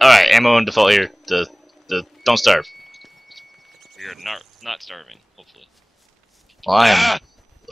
Alright, ammo and default here. The the don't starve. We are not not starving. Hopefully. Well, I am. Ah!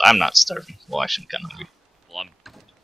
I'm not starving. Well, actually, I'm kind of hungry. Well, I'm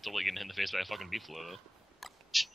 totally getting hit in the face by a fucking beefalo though.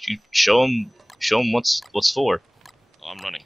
You show him. Show him what's what's for. Oh, I'm running.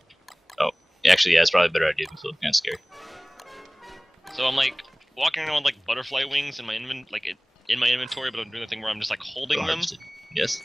Oh, actually, yeah, it's probably a better idea. Before kind of scary. So I'm like walking around with like butterfly wings in my invent like it, in my inventory, but I'm doing the thing where I'm just like holding them. Yes.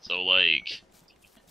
So like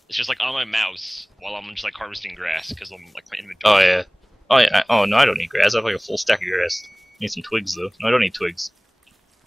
it's just like on my mouse while I'm just like harvesting grass because I'm like my inventory. Oh yeah. Oh yeah. I- Oh no, I don't need grass. I have like a full stack of grass. Need some twigs though. No, I don't need twigs.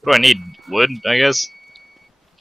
What do I need? Wood, I guess.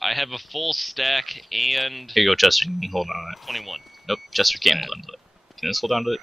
I have a full stack and Here you go, Chester. You can hold on to that. 21. Nope, Chester can't hold on to it. Can this hold on to it?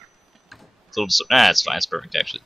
It's a little. dis- Ah, it's fine. It's perfect actually.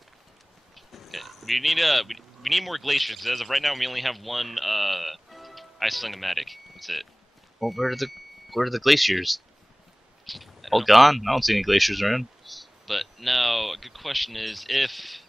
Okay. We need a we, we need more glaciers as of right now we only have one uh ice flingomatic. That's it. Well, where are the where are the glaciers? All know. gone. I don't see any glaciers around. But now a good question is if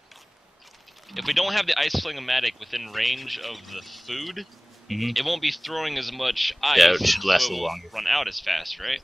if we don't have the ice flingomatic within range of the food, Mhm. it won't be throwing as much ice. Yeah, it should last so a little longer. Run out as fast, right?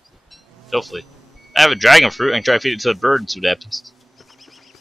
Hopefully. I have a dragon fruit. I can try to feed it to a bird and see what happens.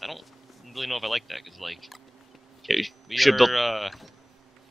I don't really know if I like that because like Okay, we should are build. uh,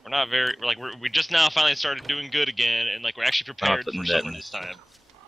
we're not very we're like we're, we just now finally started doing good again and like we're actually prepared for in. this time.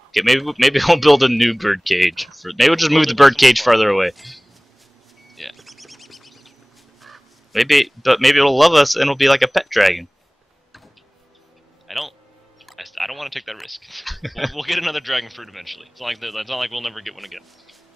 Okay, maybe maybe I'll build a new bird cage. For, maybe we'll just move the bird cage farther away. Yeah. Maybe, but maybe it'll love us and it'll be like a pet dragon. I don't. I, I don't want to take that risk. we'll, we'll get another dragon fruit eventually. It's not like the, it's not like we'll never get one again.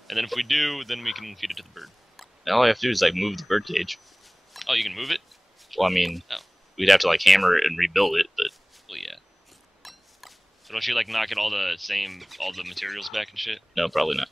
And then if we do, then we can feed it to the bird. All I have to do is like move the bird cage. Oh, you can move it. Well, I mean, Oh. We'd have to like hammer it and rebuild it, but Well, yeah. So don't you like knock it all the same, all the materials back and shit? no, probably not.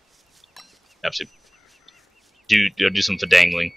To do do, do some fidangling.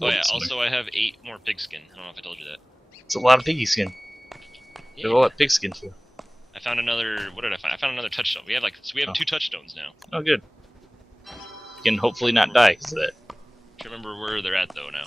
Oh yeah. Also, I have eight more pigskin. I don't know if I told you that. it's a lot of piggy skin. They have a lot of pig for. I found another. What did I find? I found another touchstone. We have like so we have Oh. two touchstones now. Oh, good. You can hopefully not die because of that. I remember where they're at though now.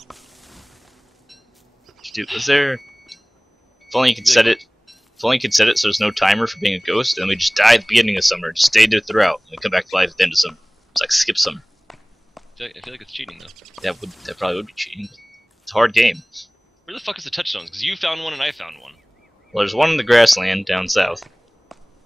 Dude, was there? If only you could set it. If only you could set it so there's no timer for being a ghost, and we just die at the beginning of summer, just stay there throughout, and come back to life at the end of summer. It's like skip summer. I feel like, I feel like it's cheating though. That would that probably would be cheating. It's a hard game. Where the fuck is the touchstones? Because you found one and I found one. Well, there's one in the grassland down south.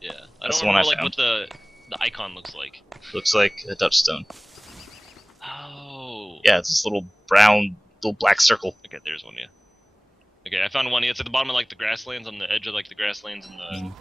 Yeah. I That's don't the one I remember like what the the icon looks like. Looks like a touchstone. Oh. Yeah, it's this little brown, little black circle. Okay, there's one. Yeah. Okay, I found one. It's at the bottom of like the grasslands, on the edge of like the grasslands and the Mhm.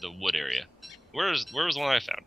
the wood area. Where is where was the one I found?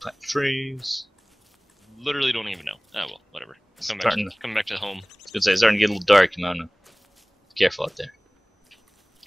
Plant trees. Literally don't even know. Oh well, whatever. Come back, to, come back to home. I gonna say it's starting to get a little dark. You know, careful out there.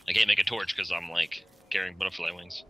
I can't make a torch because I'm like carrying butterfly wings.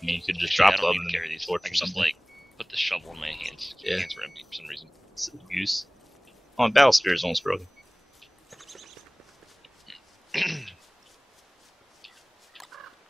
I mean, you could just Actually, drop I them don't need and to carry these. torch I can just like put the shovel in my hands. My Yeah. hands were empty for some reason. It's of use. Oh, and battle spear is almost broken.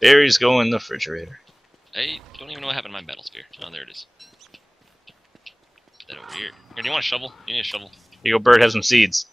Berries go in the refrigerator. I don't even know what happened to my battle spear. Oh, there it is. Put that over here. Here, do you want a shovel? You need a shovel. Here you go, bird. Have some seeds.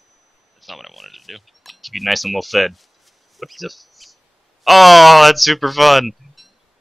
That's not what I wanted to do. Keep you nice and well fed. What the? F- oh, that's super fun.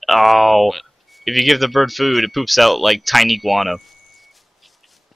Oh, What? if you give the bird food, it poops out like tiny guano.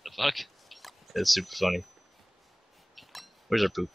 The fuck? That's super funny. Where's our poop?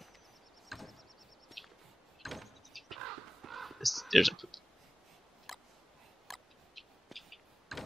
This- There's a poop.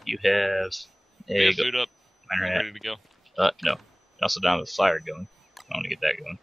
You have. There we you have go. food up. Mine are ready to go. Uh, no. Also down with fire going. I want to get that going.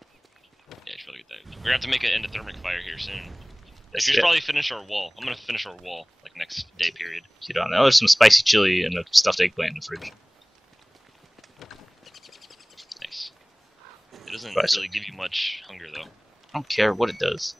Yeah, I should probably get that. We're gonna have to make an endothermic fire here soon. That's should probably finish our wall. I'm gonna finish our wall like next day period. Get on. Oh, there's some spicy chili and a stuffed eggplant in the fridge. Nice. It doesn't Right, really give you much hunger though. I don't care what it does.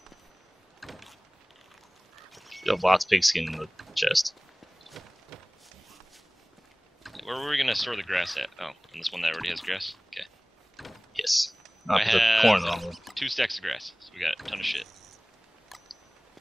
You have lots of pigskin in the chest. Where were we gonna store the grass at? Oh, and this one that already has grass. Okay. Yes. Not I the have- corn on one. Two stacks of grass. So we got a ton of shit.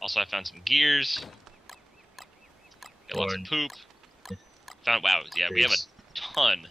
Also, I found some gears. Got lots of Corn. poop. Found wow, yeah, we have a ton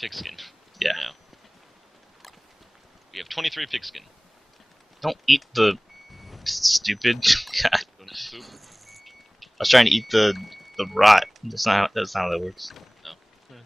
pigskin. Yeah. Now. We have 23 pigskin. Don't eat the stupid. God. Don't was trying to eat the the rot. That's not how, that's not how that works. Oh. Hmm.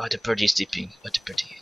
Oh, the birdie sleeping. Oh, the birdie.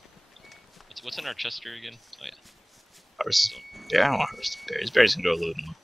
What's, what's in our chest here again? Oh yeah. Harvest. Yeah, I don't want to harvest the berries. Berries can grow a little more.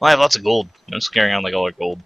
Well, I have lots of gold. I'm just carrying on like all our gold.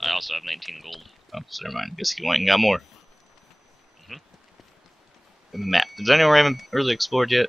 I also have 19 gold. Oh, so never mind. Guess you went and got more. The Map. Is there anywhere I haven't really explored yet?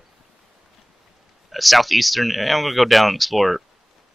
Uh, southeastern. eh, I'm gonna go down and explore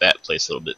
that place a little bit.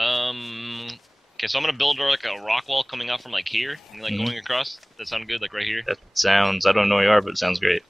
Um. Okay, so I'm gonna build like a rock wall coming out from like here and like Mhm. going across. That sound good? Like right here, That sounds. I don't know where you are, but it sounds great.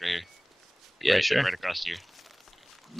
right here. Yeah, right, sure. Right across here.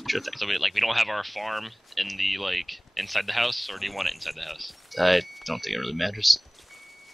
Sure thing. So we like we don't have our farm in the like inside the house, or do you want it inside the house? I don't think it really matters.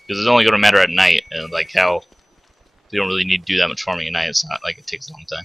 Because it's only going to matter at night, and like how we don't really need to do that much farming at night. It's not like it takes a long time.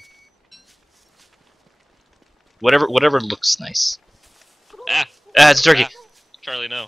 Whatever, whatever looks nice. Ah, Ah, it's a turkey. Ah. Charlie, no.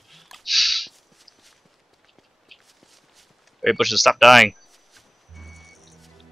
Hey, bushes, stop dying.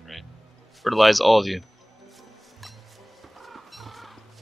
Right. Fertilize all of you.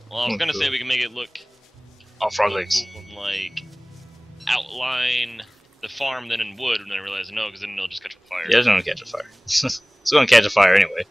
Well, I was Oh, gonna say we can make it look All frog legs. cool and, like outline the farm then in wood, and then I realized no, because then it'll just catch on fire. Yeah, it's going to catch a fire. it's going to catch a fire anyway.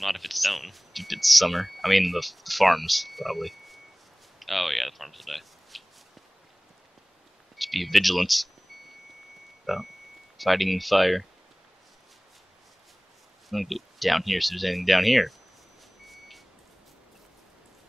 Not if it's stone. Stupid summer. I mean, the, the farms, probably. Oh yeah, the farms will die. To be vigilant about fighting fire. I'm gonna go down here, so there's anything down here.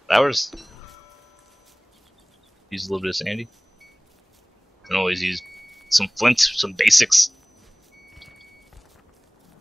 Flowers. Use a little bit of sandy. Can always use some flint, some basics.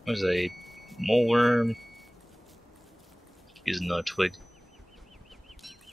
There's a mole worm. Use another twig.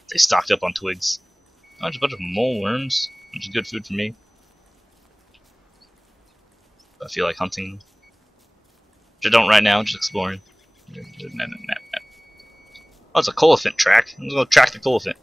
They stocked up on twigs. Oh, just a bunch of mole worms, which is good food for me. I feel like hunting. Which I don't right now, just exploring. Oh, it's a Koalefant track. I'm gonna go track the Koalefant.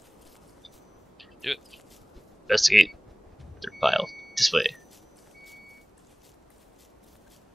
Do it. Investigate their pile. Display.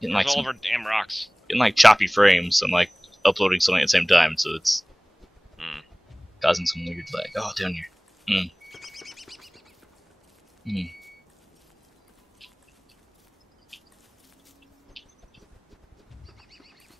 Getting like, There's all some, our damn rocks. getting like choppy frames. I'm like uploading something at the same time, so it's Hmm. causing some weird lag. Oh, down here. Mm. Mm.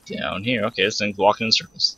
Down here. Okay, this thing's walking in circles.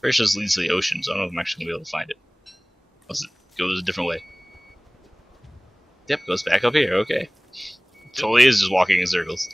Pretty sure this leads to the ocean, so I don't know if I'm actually gonna be able to find it. Unless it goes a different way. Yep, goes back up here. Okay. Totally is just walking in circles.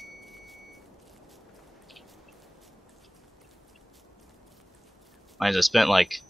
I just spent like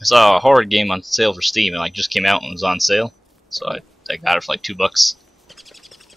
I saw a horror game on sale for Steam and like just came out and was on sale, so I, I got it for like two bucks.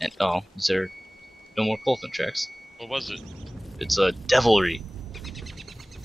And oh, is there no more Colton tracks? What was it? It's a Devilry.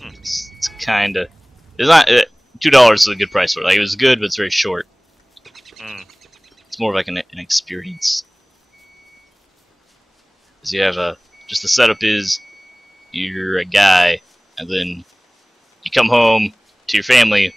Hmm. It's, it's kind of it's not uh, two dollars is a good price for it. Like it was good, but it's very short. Hmm. It's more of like an, an experience. Cause you have a just the setup is you're a guy, and then you come home to your family,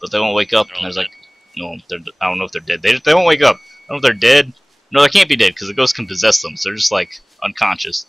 but they won't wake up. They're And there's like no, I don't know if they're dead. They they won't wake up. I don't know if they're dead. No, they can't be dead because the ghost can possess them. So they're just like unconscious.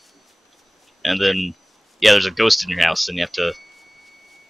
And then yeah, there's a ghost in your house, and you have to.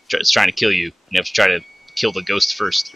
try- It's trying to kill you, and you have to try to kill the ghost first.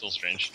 Still strange.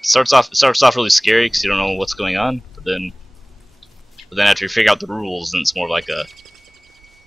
starts off it starts off really scary because you don't know what's going on, but then but then after you figure out the rules, then it's more like a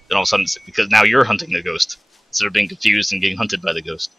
then all of a sudden it's, because now you're hunting the ghost instead of being confused and getting hunted by the ghost.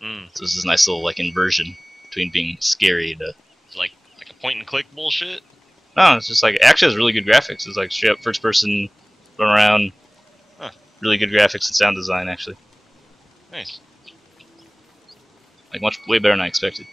Hmm. So this is a nice little like inversion between being scary to It's like like a point and click bullshit. no, it's just like it actually has really good graphics. It's like straight up first person run around, Huh. really good graphics and sound design actually, Nice. Like much way better than I expected.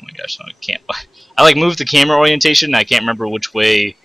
Oh my gosh, I can't. I like moved the camera orientation. And I can't remember which way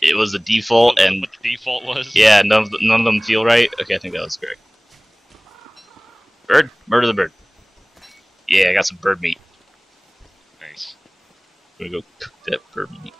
it was the default, and what the default was. Yeah, none of, the, none of them feel right. Okay, I think that was correct. Bird? Murder the bird. Yeah, I got some bird meat. Nice. I'm gonna go cook that bird meat.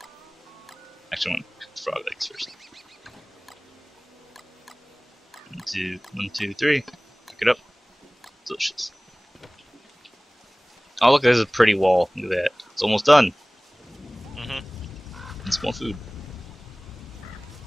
Actually, I want to cook the frog legs first. One, two, one, two, three. Cook it up. Delicious. Oh look, there's a pretty wall. Look at that. It's almost done. Mm-hmm. It's more food.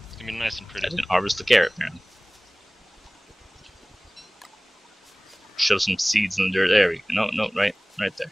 It's gonna be nice and pretty. I didn't harvest the carrot, man. Shove some seeds in the dirt. There we go. No, no, right, right there.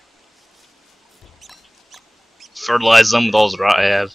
Fertilize them with all the rot I have.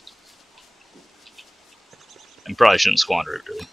And probably shouldn't squander it, really.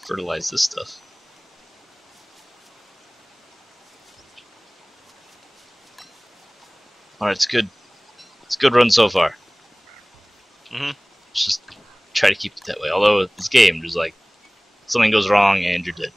Fertilize this stuff. Alright, it's good. It's a good run so far. Mm-hmm. Let's just try to keep it that way. Although this game, there's like something goes wrong and you're dead.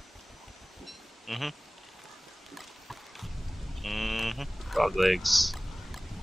Mhm. Mhm. Frog legs,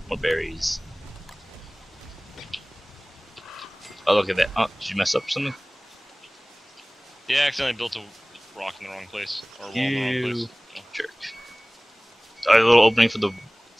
more berries. Oh, look at that. Oh, did you mess up something? Yeah, I accidentally built a rock in the wrong place or a wall in the wrong place. Oh. jerk. A little opening for the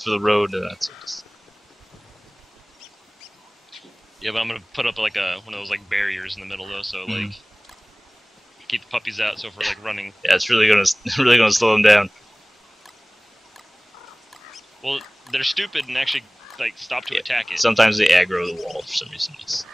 for the road. And that's it. Yeah, but I'm gonna put up like a one of those like barriers in the middle though, so Mhm. like keep the puppies out. So if we're like running, Yeah, it's really gonna really gonna slow them down. well, they're stupid and actually like stop to Yeah, attack it. Sometimes they aggro the wall for some reason. It's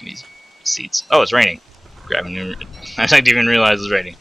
these seeds. Oh, it's raining. Grabbing. I didn't even realize it was raining.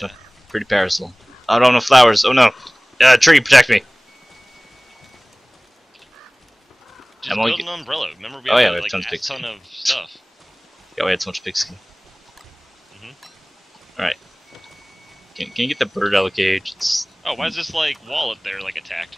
Pretty parasol. I don't know flowers. Oh no! Uh, tree, protect me. Just I'm only build an umbrella. Remember we Oh, have yeah, we have like tons a of ton of stuff. Yeah, we had so much pigskin. Mhm. Alright. Can, can you get the bird out of the cage? It's Oh, why is this like wall up there like attacked?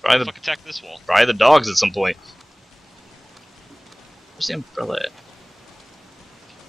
probably Why the, fuck attack this wall? probably the dogs at some point. Where's the umbrella at?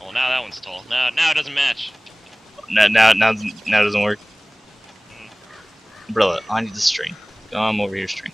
Oh, now that one's tall. Now, now it doesn't match. Now, now, now, now it doesn't work. Umbrella. I need the string. Come over here, string.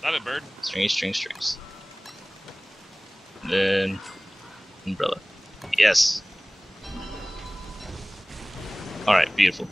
Stop a bird. Stringy, string, strings. Then umbrella. Yes. All right, beautiful.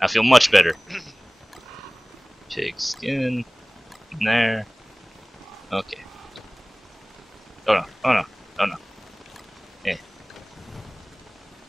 I feel much better. Pig skin. In there. Okay. Oh no! Oh no! Oh no!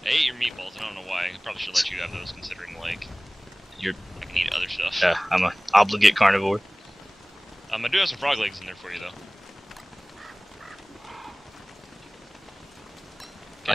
I ate your meatballs. I don't know why. I probably should let you have those, considering like You're- I can eat other stuff. Uh, I'm a obligate carnivore. Um, I do have some frog legs in there for you though.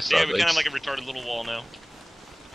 So yeah, we kind of like a retarded little wall now.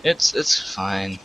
It's it's fine.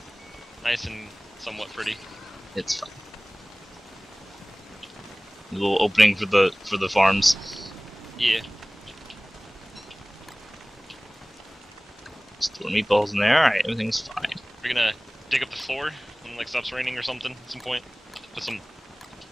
Nice and somewhat pretty. It's fine. A little opening for the for the farms. Yeah. Store meatballs in there. All right, everything's fine. We're gonna dig up the floor when it like stops raining or something at some point. Put some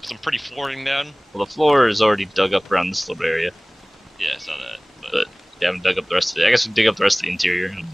some pretty flooring down. Well, the floor is already dug up around this little area. Yeah, I saw that. But, But- They haven't dug up the rest of it. I guess we dig up the rest of the interior and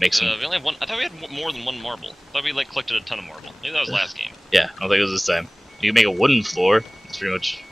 make some. uh, we only have one. I thought we had more than one marble. I thought we like collected a ton of marble. Maybe that was last game. yeah, I don't think it was this time. You can make a wooden floor. It's pretty much.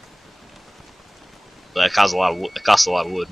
But that costs a lot of. It costs a lot of wood.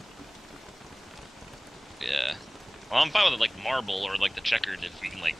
Well, I'm fine with it, like marble or like the checkered if we can like,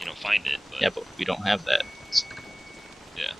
you know, find it. But Yeah, but we don't have that. Yeah.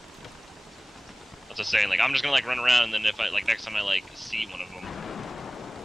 That's just saying. Like, I'm just gonna like run around and then if I like next time I like see one of them.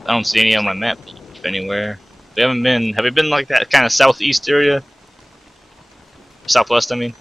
I don't see any on my map anywhere. We haven't been. Have we been like that kind of southeast area? Southwest, I mean.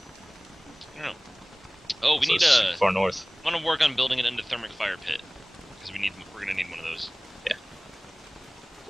Oh, we So need a. far north. I want to work on building an endothermic fire pit because we need. We're gonna need one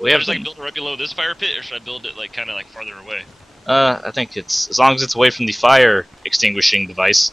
We Should I have just like build it right below this fire pit, or should I build it like kind of like farther away? uh, I think it's as long as it's away from the fire extinguishing device.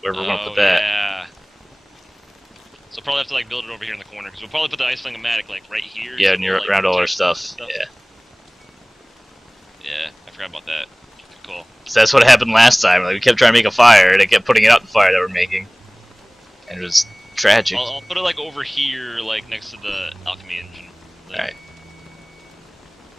Where we're gonna Oh, put that. Yeah. So probably have to like build it over here in the corner because we'll probably put the ice matic like right here. Yeah, near like, around all our stuff. stuff. Yeah, Yeah, I forgot about that. Cool. so that's what happened last time. Like we kept trying to make a fire, and it kept putting it out the fire that we're making, and it was tragic. I'll, I'll put it like over here, like next to the alchemy engine. Alright.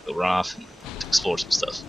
Go run off and explore some stuff.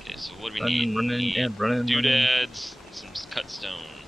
Okay, so what do we need? Running, running, need yeah, running, running. doodads and some cut stone.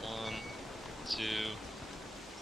One, two,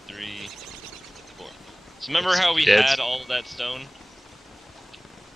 three, four. So remember Get how we kids. had all of that stone?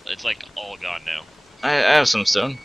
It's like all gone now. I, I have some stone.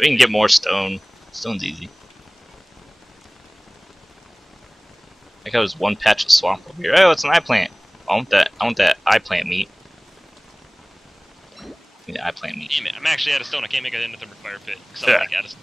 We can get more stone. Stone's easy. I got this one patch of swamp over here. Oh, it's an eye plant. I want that. I want that eye plant meat. Give me eye plant meat. Damn it, I'm actually out of stone. I can't make it into thermic fire pit. Yeah. I'm like out of stone.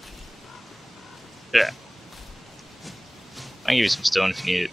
I can give you some stone if you need it.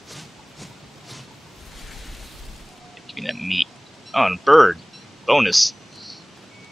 Getting that meat. Oh, and a bird. Bonus.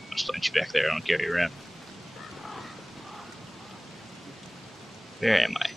I'll just plant you back there. I don't carry you around. Where am I?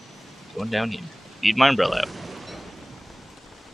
Going down here. Need my umbrella out.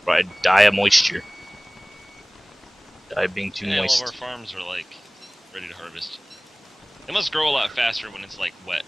Or I die of moisture. Die of being too Yeah, all of moist. our farms are like ready to harvest. They must grow a lot faster when it's like wet.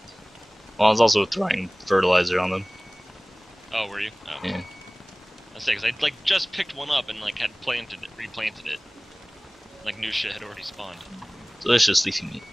Well, I was also throwing fertilizer on them. Oh, were you? Oh. Yeah. I say, cause I like just picked one up and like had planted it, replanted it. Like new shit had already spawned. Delicious leafy meat.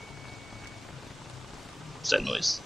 What's that noise?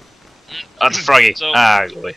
Oh, it's a froggy. So- ah, go away.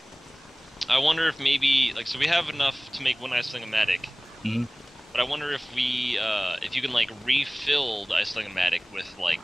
I wonder if maybe like so we have enough to make one ice-fling-o-matic. Mhm. But I wonder if we uh, if you can like refill the ice-fling-o-matic with like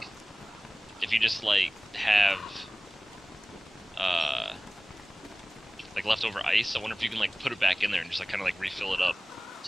if you just like have uh like leftover ice. I wonder if you can like put it back in there and just like kind of like refill it up.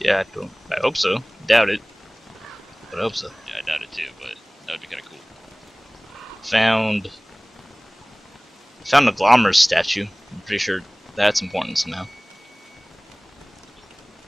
Yeah, I don't. I hope so. Doubt it. But I hope so. Yeah, I doubt it too, but that would be kind of cool. Found. Found a Glommer's statue. I'm pretty sure that's important somehow. I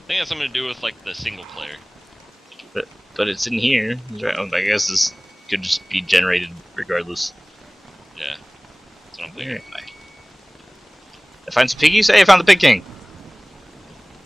think that's something to do with like the single player. But but it's in here. Right- um, I guess this could just be generated regardless. Yeah, that's what I'm thinking. I? I find some piggies? Hey, I found the pig king!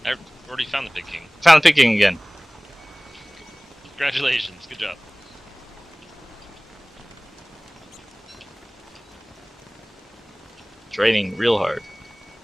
I already found the Pig King. Found the pig king again. Congratulations, good job. It's raining real hard.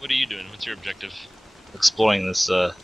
What are you doing? What's your objective? Exploring this uh,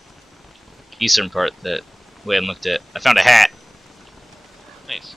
eastern part that we hadn't looked at. I found a hat. Nice.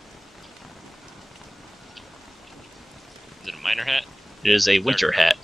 Is it a miner hat? It is a winter hat.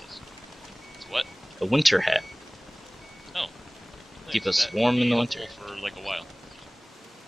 It's what? A winter hat. Nice. Keep us That warm in the winter. For like a while.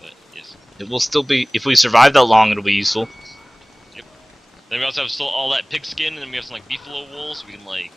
But yes. It will still be, if we survive that long, it'll be useful. Yep. Then we also have still all that pig skin, and then we have some like beefalo wool, so we can like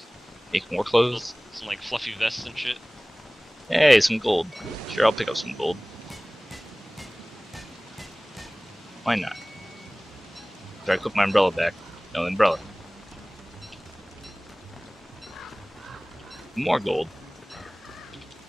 Make more clothes. some like fluffy vests and shit. Hey, some gold. Sure, I'll pick up some gold. Why not? Try to put my umbrella back. No umbrella. More gold.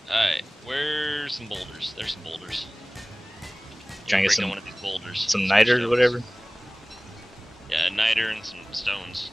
Alright, where's some boulders? There's some boulders. Trying to get some one of these boulders. some niter or whatever. Yeah, niter and some stones.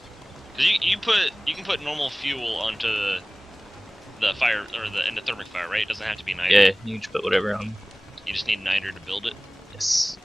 Cause you you put you can put normal fuel onto the, the fire or the endothermic fire, right? It doesn't have to be niter. Yeah, you can just put whatever on. You just need niter to build it. Yes.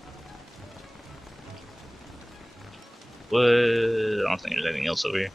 What? I don't think there's anything else over here.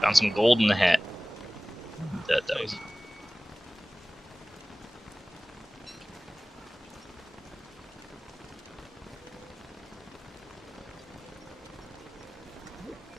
Found some gold in the hat. That that was.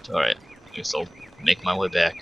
Alright, I guess I'll make my way back.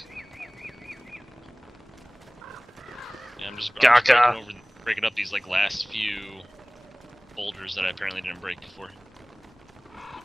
Yeah, I'm just, I'm just breaking, over, breaking up these like last few boulders that I apparently didn't break before.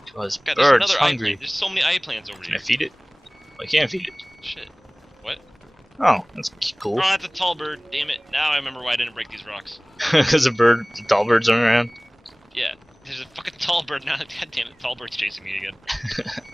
Because God, there's bird's hungry. There's so many eye plants over Can here. Can I feed it? I can't feed it. Shit. What? Oh, that's cool. Oh, that's a tall bird. Damn it. Now I remember why I didn't break these rocks. Because a bird, the tall birds are around. Yeah, there's a fucking tall bird now. God damn it, tall bird's chasing me again.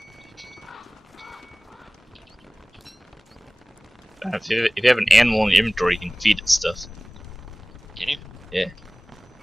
If you, if you have an animal in your inventory, you can feed it stuff. Can you? Yeah.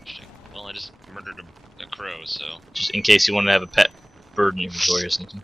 Interesting. Well, I just murdered a, a crow, so. Just in case you want to have a pet bird in your inventory or something.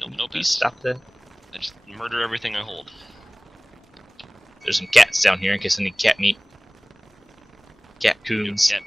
No, no Please stop that. I just murder everything I hold. There's some cats down here in case I need cat meat. Catcoons. cat-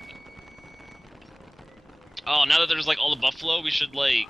Oh, now that there's like all the buffalo, we should like.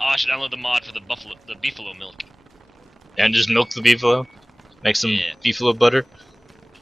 Oh, I should download the mod the buffalo, the beefalo milk. And just milk the beefalo. Make some Yeah. beefalo butter.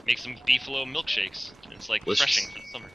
Make some beefalo milkshakes. It's like Delicious. refreshing for the summer.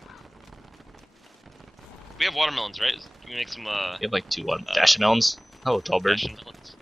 We have watermelons, right? We make some uh. You have like two one Uh, dash melons. Oh, tall bird. passion melons.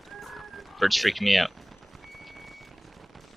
Bird's freaking me out.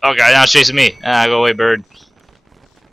Oh god, now it's chasing me. Ah, go away, bird.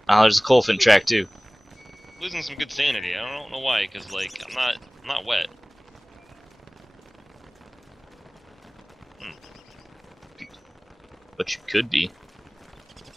Oh, there's a Koalefant track too. Losing some good sanity. I don't know why, cause like I'm not, I'm not wet. But you could be.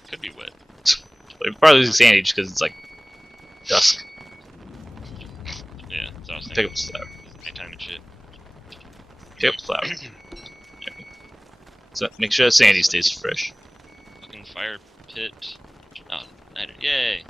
Could be wet. But you're probably losing sanity just because it's like dusk. Yeah, that's what I was Pick up the flower. Nighttime and shit. Pick up the flower. So make sure that sanity stays fresh. Fucking fire pit. Oh, I. Yay!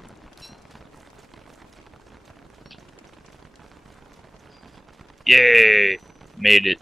Yay! Made it.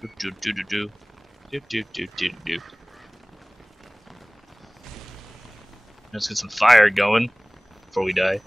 Do do do do do. Do do do do do. Let's get some fire going before we die.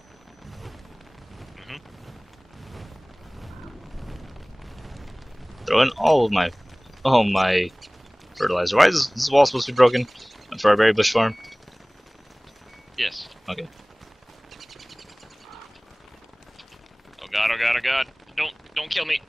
Mhm. Throw in all of my, all my fertilizer. Why is this, this wall supposed to be broken for our berry bush farm? Yes. Okay. Oh god, oh god, oh god. Don't don't kill me.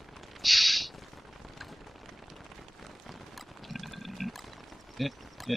Yeah, yeah.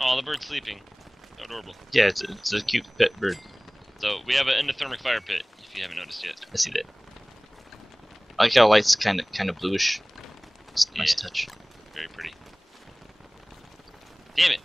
Oh, the bird's sleeping. Adorable. Yeah, it's a, it's a cute pet bird. So we have an endothermic fire pit, if you haven't noticed yet. I see that. I like how light's kind of kind of bluish. It's a nice Yeah. touch. Very pretty. Damn it!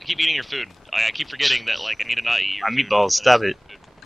I keep eating your food. I, I keep forgetting that like I need to not eat your I food. meatballs, stop it.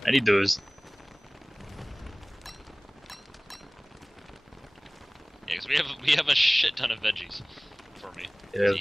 I need those. Yeah, 'cause we have we have a shit ton of veggies for me Yeah,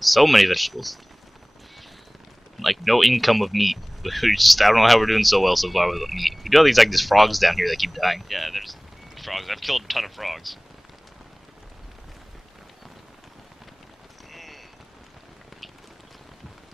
so many vegetables. Like no income of meat. We just I don't know how we're doing so well so far with meat. We do have these like these frogs down here that keep dying. Yeah, there's frogs. I've killed a ton of frogs.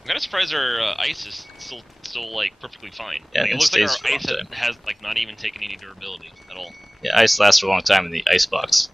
I'm kind of surprised our uh, ice is still still like perfectly fine. Yeah, like, it it looks like our for a long ice ha- time. has like not even taken any durability at all. Yeah, ice lasts for a long time in the ice box.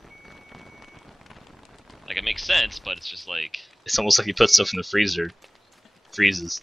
Like it makes sense, but it's just like, It's almost like you put stuff in the freezer, freezes.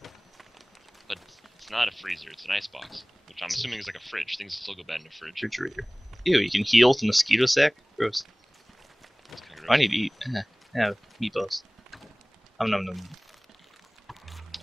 but it's not a freezer. It's an ice box, which I'm assuming is like a fridge. Things still go bad in a fridge. Refrigerator. Ew, you can heal with a mosquito sack? Gross. It's kinda I need to eat. Yeah, meatballs. Um, nom nom.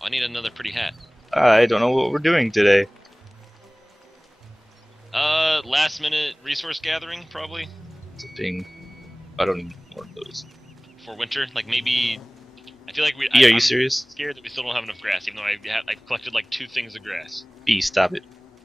I need another pretty hat. I don't know what we're doing today. Uh, last minute resource gathering probably It's a thing. I don't need more of those. For winter. Like maybe. I feel like we. B, I, are you I'm serious? Scared that we still don't have enough grass, even though I ha- I collected like two things of grass. B, stop it.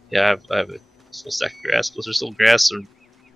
Yeah, I have, I have a full stack of grass. Was there still grass or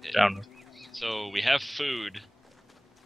I don't know. So we have food,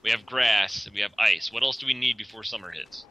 we have grass, and we have ice. What else do we need before summer hits?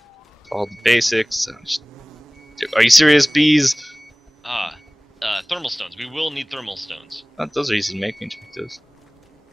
All the basics. uh, Are you serious, bees? Ah, uh, thermal stones. We will need thermal stones. Uh, those are easy to make. We can make those.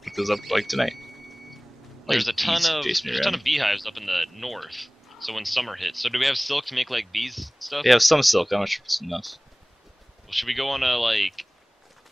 Pick those up like tonight. Like, There's a ton of there's a ton of beehives up in the north. So when summer hits, so do we have silk to make like bees stuff? They have some silk. I'm not sure if it's enough. Well, should we go on a like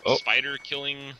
Oh. spider killing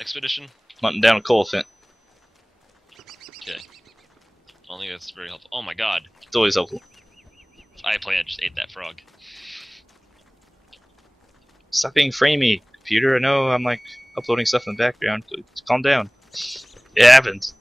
expedition? Hunting down a Koalefant. Okay. I don't think that's very helpful. Oh my god. It's always helpful. I play I just ate that frog. Stop being framey, computer. I know I'm like uploading stuff in the background. Calm down. It happens.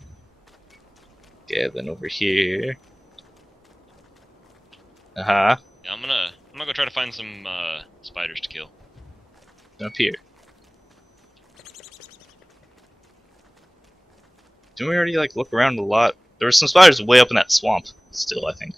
Okay, then over here. Uh huh. Yeah, I'm gonna I'm gonna go try to find some uh, spiders to kill. Up here. Didn't we already like look around a lot? There were some spiders way up in that swamp. Still, I think.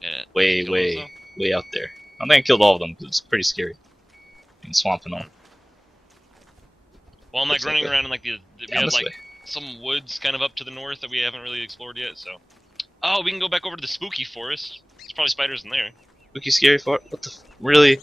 Yeah. Way, way, way out there. I don't think I killed all of them because it's pretty scary. In swamp and all. Well, I'm like Looks running a- around in like the, the we have like way. some woods kind of up to the north that we haven't really explored yet. So, oh, we can go back over to the spooky forest. There's probably spiders in there. Spooky scary for what the f- really?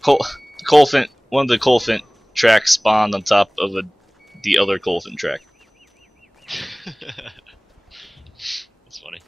Col Koalefant, one of the Koalefant tracks spawned on top of a the other Koalefant track. That's funny.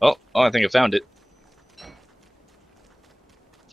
Oh, oh, I think I found it.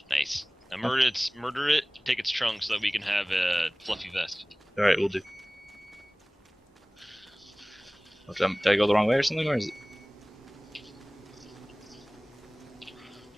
Nice. Now murder its murder it. Take its trunk so that we can have a fluffy vest. All right, we'll do. Oh, Did I, did I go the wrong way or something, or is it?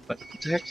What the heck?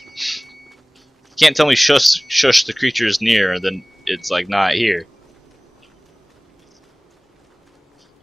Can't tell me shush, shush. The creature is near, then it's like not here.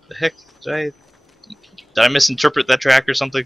The heck? Did I? Did I misinterpret that track or something?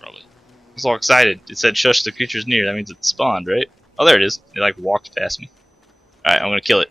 Probably. I was all excited. It said shush. The creature's near. That means it spawned, right? Oh, there it is. It like walked past me. All right, I'm gonna kill it.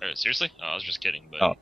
Alright, seriously? Oh, I was just kidding, but Oh.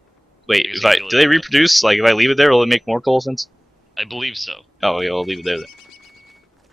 Wait, if I do they reproduce? Like if I leave it there, will it make more Koalefants? I believe so. Oh yeah, I'll leave it there then.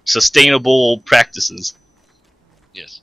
Sustainable practices. Yes.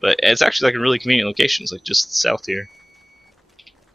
But it's actually like a really convenient location. It's like just south here.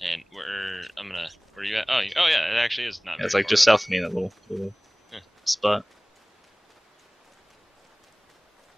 And we're I'm gonna where are you at? Oh, you, oh yeah, it actually is not. Yeah, it's like just south of me, that little little Yeah. spot.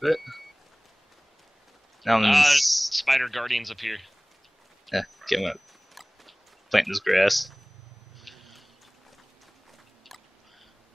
But now I'm there's spider guardians up here. yeah, get my Plant this grass.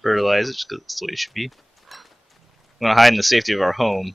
Fertilize it just because it's the way it should be. I'm gonna hide in the safety of our home.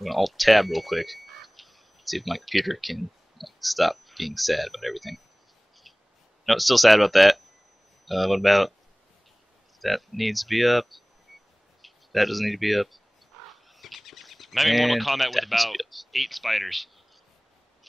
I'm gonna alt tab real quick. See if my computer can like, stop being sad about everything. No, it's still sad about that. Uh, what about that needs to be up? That doesn't need to be up. I'm having and Mortal Kombat with that needs to about eight spiders.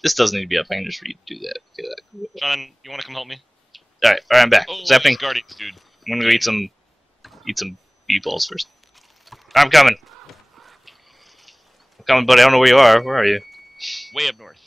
This doesn't need to be up. I can just redo that. Okay, that. John, you want to come help me? All right, all right, I'm back. Oh, happening? guardians, dude. I'm gonna go eat some, eat some meatballs first. I'm coming. I'm coming, buddy. I don't know where you are. Where are you? Way up north.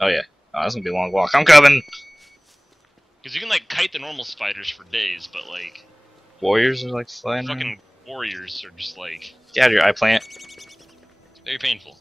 Oh yeah. Oh, that's gonna be a long walk. I'm coming. Because you can like kite the normal spiders for days, but like Warriors are like flying. fucking warriors are just like Get out of here, eye plant. very painful.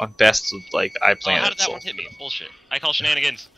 I'm best with like eye Oh, plant. how did that one hit me? Bullshit. I call shenanigans.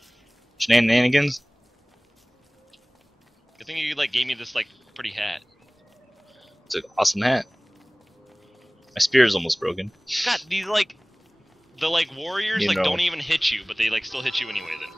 Shenanigans. Good thing you like gave me this like pretty hat. It's an awesome hat. My spear is almost broken. God, these like the like warriors You like know. don't even hit you, but they like still hit you anyway. Then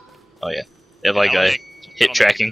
Oh yeah. They have like a like, hit tracking.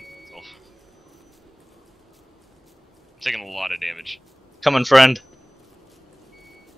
I'm taking a lot of damage. Coming, friend.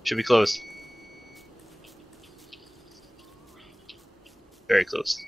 Should be close. Very close.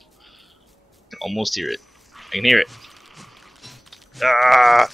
I can almost hear it. I can hear it. Ah!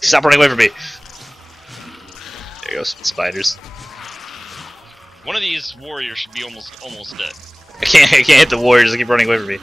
Stop running away from me! There you go, some spiders. One of these warriors should be almost almost dead. I can't, I can't hit the warriors. They keep running away from me.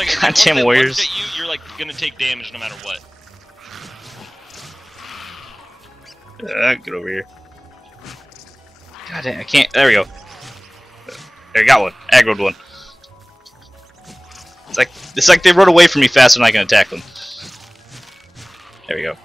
It's like Goddamn once they lunge warriors. at you, you're like gonna take damage no matter what. Uh, get over here. God damn, I can't. There we go. There, got one. Aggroed one. It's like it's like they run away from me faster than I can attack them. There we go.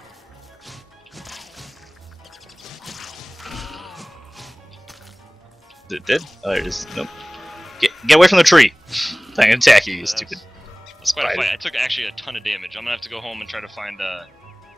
Is it dead? Oh, there it is. Nope. Get get away from the tree. I can attack you, you That's- stupid. That's quite a fight. I took actually a ton of damage. I'm gonna have to go home and try to find uh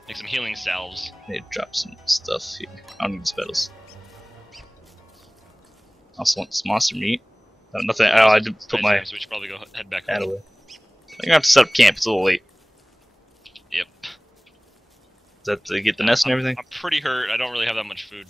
make some healing salves. Need to drop some stuff here. I don't need medals. Also want this monster meat. Uh, nothing. Oh, I did put my we should probably go head back hat home. away. I'm gonna have to set up camp. It's a little late. Yep. Is that to get the nest and everything? I'm pretty hurt. I don't really have that much food.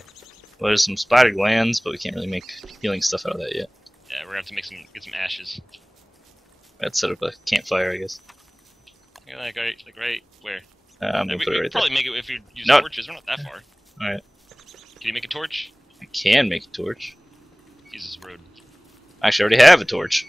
Well, there's some spider glands, but we can't really make healing stuff out of that yet. Yeah, we're gonna have to make some get some ashes. Let's set up a campfire, I guess. You're like right, like right where? Uh, I'm gonna we put we it could right there. probably make it if you use No. torches. We're not that far. Alright. Can you make a torch? I can make a torch. Use this road. Actually, I already have a torch.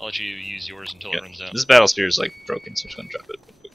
I'll let you use yours until Yeah. it runs out. This battle spear is like broken, so I'm just gonna drop it. real quick.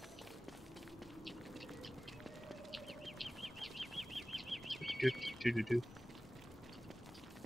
Do, do, do, do.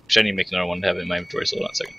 Actually, I need to make another one to have it in my inventory, so hold on a second.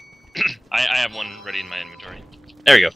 I, I have one ready in my inventory. There we go.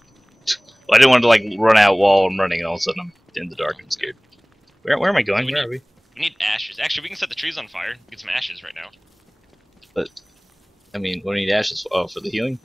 Well, I didn't want to like run out while I'm running, and all of a sudden I'm in the dark and scared. Where, where am I going? We Where are we? We need ashes. Actually, we can set the trees on fire. Get some ashes right now. But, I mean, what do we need ashes for? Oh, for the healing?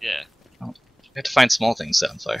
Yeah. Oh, we have to find small things set on fire.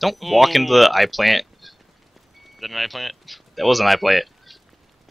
Don't walk into the eye plant. Is that an eye plant? That wasn't eye plant.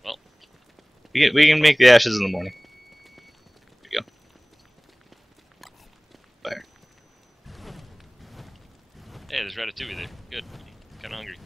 Well. we can, we can make the ashes in the morning. There we go. Fire. Hey, there's ratatouille there. Good. Kind of hungry.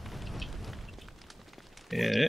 Yeah.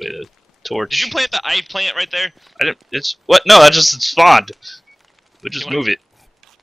Wait a torch. Did you plant the eye plant right there? I didn't. It's what? No, that just spawned. But just move it.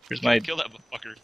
Here's my Kill that fucker.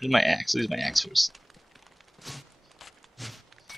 here's my axe. Use my axe first.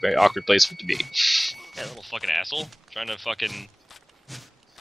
Very awkward place for it to be. That little fucking asshole. Trying to fucking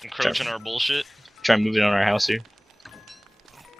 encroach on our bullshit. Try and move it on our house here.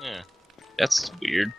Yeah. That's weird.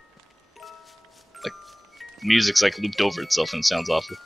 Music's like looped over itself and it sounds awful.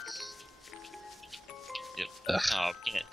Yep. Ugh. Oh, can't.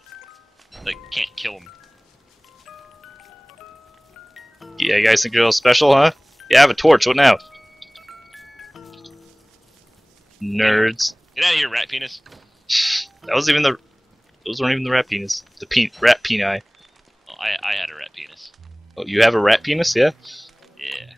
Like, can't kill him. Yeah, you guys think you're all special, huh? Yeah, I have a torch. What now? Nerds. Get out of here, rat penis. That was even the. Those weren't even the rat penis. The pe rat peni. Oh, I I had a rat penis. Oh, you have a rat penis, yeah? Yeah.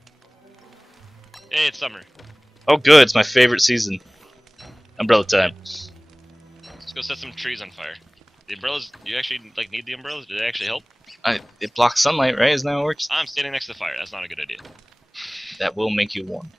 Hey, it's summer. Oh, good. It's my favorite season. Umbrella time. Let's go set some trees on fire. The umbrellas. Do you actually like need the umbrellas? Do they actually help? I, it blocks sunlight, right? Isn't that how it works? I'm standing next to the fire. That's not a good idea. That will make you warm.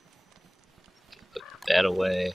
Put that away.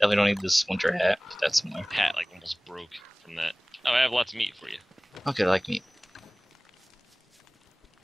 Definitely don't need this winter hat. Put that somewhere. Hat like almost broke from that. Oh, I have lots of meat for you. Okay, I like meat.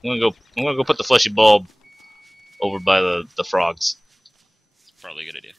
I'm gonna go. I'm gonna go put the fleshy bulb over by the the frogs. Probably a good idea.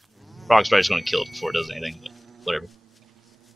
Frog's probably just gonna kill it before it does anything, but whatever.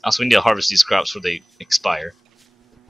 Also, we need to harvest these crops before they expire.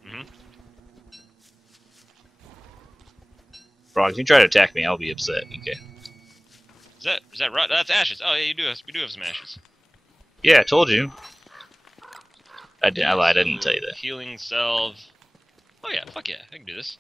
Mhm. Frogs, if you try to attack me, I'll be upset. Okay. Is that is that right? That's ashes. Oh yeah, you do have we do have some ashes. Yeah, I told you. I did. I lied. I didn't tell you that. Healing salve. Oh yeah, fuck yeah, I can do this.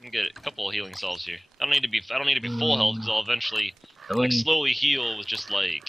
I can get a couple of healing salves here. I don't need to be I don't need to be full health because I'll eventually I like slowly heal with just like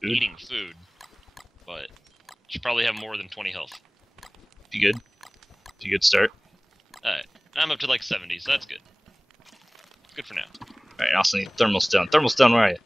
Food? eating food. But should probably have more than 20 health. Be good. Be a good start. Alright, I'm up to like 70, so that's good. Good for now. Alright, I also need thermal stone. Thermal stone, where are you?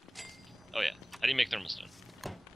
Oh yeah, how do you make thermal stone?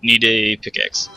Need a pickaxe.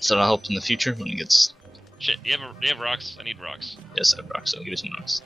So that'll help in the future when it gets. Shit, do you have a, do you have rocks? I need rocks. Yes, I have rocks. So I'll give you some rocks.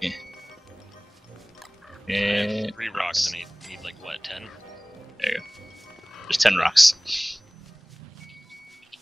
Yeah. I have three rocks and I need, need like what, 10? There you go. there's ten rocks.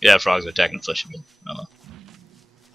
Yeah, frogs are attacking fleshy bulb. Oh, well.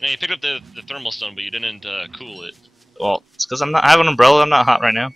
No, you picked up the, the thermal stone, but you didn't uh, cool it. well, it's because I'm not. I have an umbrella. I'm not hot right now.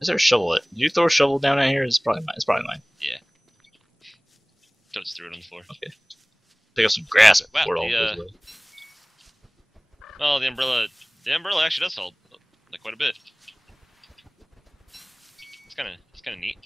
Is there a shovel? It? Did you throw a shovel down out here? It's probably mine. It's probably mine. Totes threw it on the floor. Pick up some grass Wow, the, uh. Oh, the umbrella. The umbrella actually does help like quite a bit. It's kind of it's kind of neat.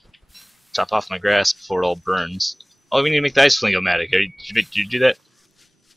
Chop off my grass before it all burns. Oh, we need to make the ice flingomatic. Are you- Did you, did you do that?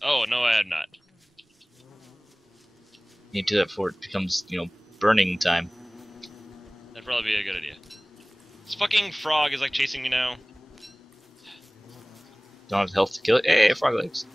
Oh no, I have not. You need to do that before it becomes, you know, burning time. That'd probably be a good idea. This fucking frog is like chasing me now. Don't have health to kill it. Hey, frog legs.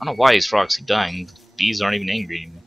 I don't know why these frogs keep dying. The bees aren't even angry anymore.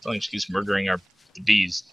Something just keeps murdering our the bees.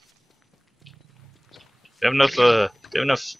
Do we have enough uh do we have enough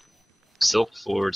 silk for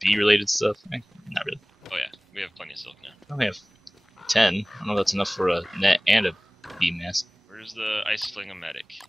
bee related stuff? Eh, not really. Oh yeah, we have plenty of silk now. I only have ten. I don't know if that's enough for a net and a bee mask. Where's the ice flingomatic?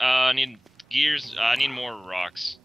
Uh, I need gears. Uh, I need more rocks.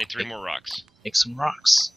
Need three more rocks. Make some rocks.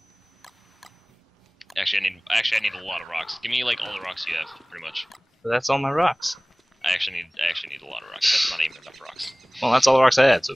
Actually, I need actually I need a lot of rocks. Give me like all the rocks you have, pretty much. But that's all my rocks. I actually need I actually need a lot of rocks. That's not even enough rocks. Well, that's all the rocks I had, so.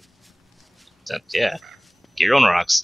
That, yeah. Get your own rocks.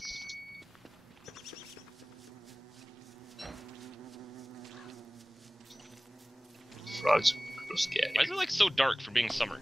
Frogs gross gag. Why is it like so dark for being summer?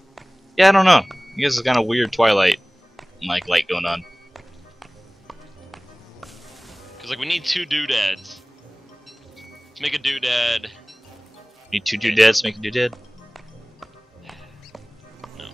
Yeah, I don't know. I guess it's kind of weird twilight, like light going on. Like we need two doodads. Let's make a doodad. Need two doodads to make a doodad. No.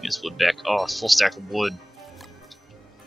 Use wood back. Oh, full stack of wood.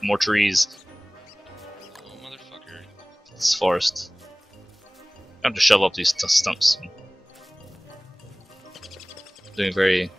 More trees. Oh motherfucker. This forest. I have to shove up these stumps. Doing very.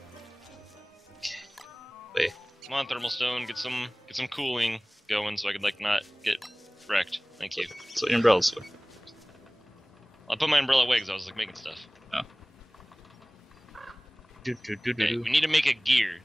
Come on, thermal stone. Get some get some cooling going so I could like not get wrecked. Thank you. So what your umbrella's for. I put my umbrella away because I was like making stuff. Oh. Do, do, do, do, Okay, do. we need to make a gear.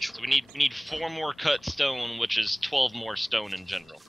So we need we need four more cut stone, which is twelve more stone in general.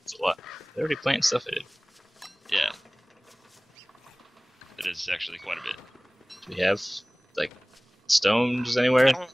That's a lot. They already planting stuff I did. Yeah. It is actually quite a bit. Do we have, like, stones anywhere? I don't.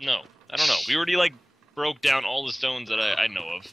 No, I don't know. We already like broke down all the stones that I, I know of.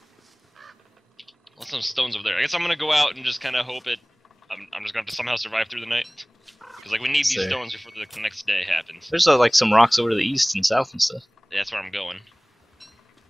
What's some stones over there? I guess I'm gonna go out and just kind of hope it. I'm, I'm just gonna have to somehow survive through the night. Because like we need these stones before the next day happens. There's, uh, like, some rocks over to the east and south and stuff. That's where I'm going.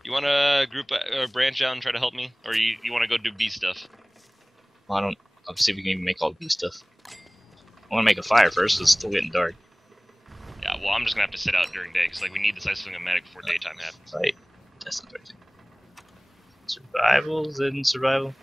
You wanna group uh, branch out and try to help me, or you you wanna go do bee stuff? Well, I don't. I'll see if we can even make all the bee stuff. I want to make a fire first. It's still getting dark. Yeah, well, I'm just gonna have to sit out during day because like we need this ice flingomatic before daytime happens. That's right thing. Survival is it in survival?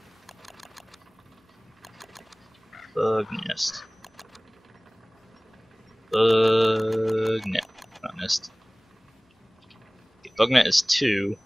Bug nest. Bug net. Not nest. Okay, bug net is two.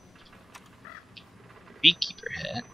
Beekeeper hat.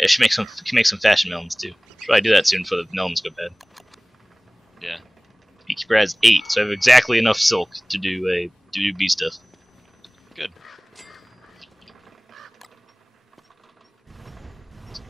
Yeah, I should make some can make some fashion melons too. Should probably do that soon before the melons go bad. Yeah. Eight, so I have exactly enough silk to do a to do bee stuff. Good.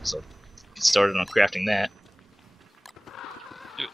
So get started on crafting that. Do it.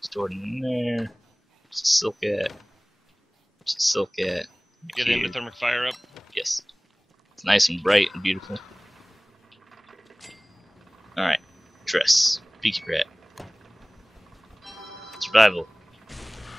Stored in there. Silk at? Silk at? Get Here. the endothermic fire up. Yes. It's nice and bright and beautiful. Alright. Dress. Beekeeper hat. Survival.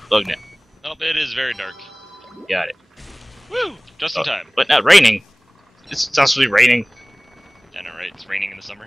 Bug net. Oh, it is very dark. Got it. Woo! Just in Oh. time. But not raining. It's not supposed to be raining. I know, right? It's raining in the summer.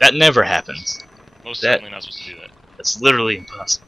That never happens. Most That- certainly not supposed to do that. That's literally impossible.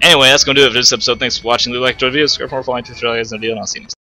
Anyway, that's going to do it for this episode. Thanks for watching. Leave a like, enjoy the video, subscribe for more following tutorials, and video, and I'll see you next time.